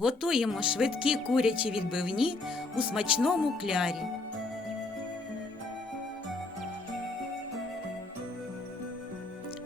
Готуємо швидкі курячі відбивні у смачному клярі.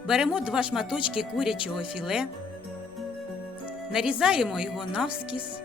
Беремо два шматочки курячого філе, нарізаємо його навскіз.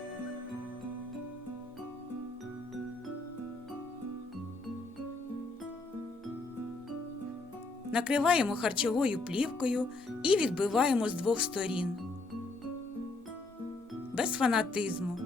Накриваємо харчовою плівкою і відбиваємо з двох сторін. Без фанатизму.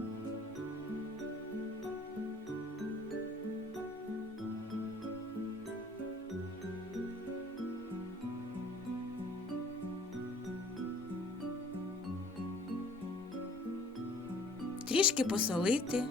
Трішки посолити.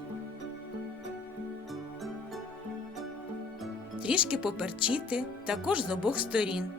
Трішки поперчити також з обох сторін.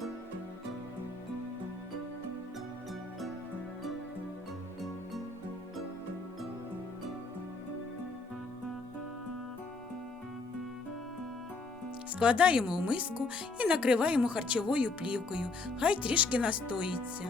Складаємо у миску і накриваємо харчовою плівкою, хай трішки настоїться.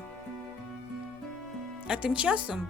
А тим часом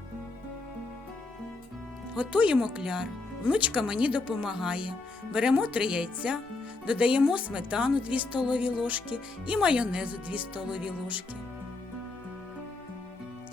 готуємо кляр. Внучка мені допомагає. Беремо три яйця, додаємо сметану 2 столові ложки і майонезу 2 столові ложки.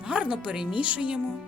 Гарно перемішуємо.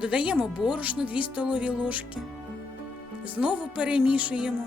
Додаємо борошно 2 столові ложки. Знову перемішуємо.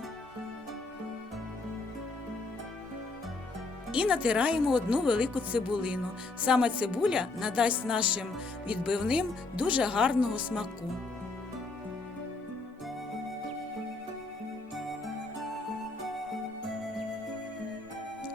І натираємо одну велику цибулину. Саме цибуля надасть нашим відбивним дуже гарного смаку.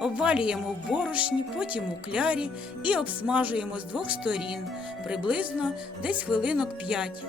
Обвалюємо в борошні, потім у клярі і обсмажуємо з двох сторін, приблизно десь хвилинок 5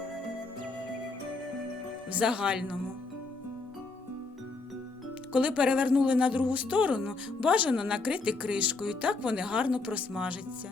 в загальному. Коли перевернули на другу сторону, бажано накрити кришкою, так вони гарно просмажаться.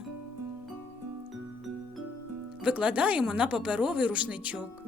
Викладаємо на паперовий рушничок.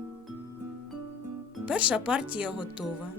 Перша партія готова.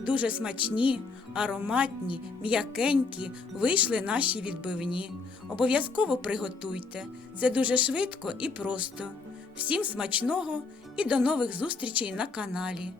Дуже смачні, ароматні, м'якенькі вийшли наші відбивні. Обов'язково приготуйте. Це дуже швидко і просто. Всім смачного і до нових зустрічей на каналі.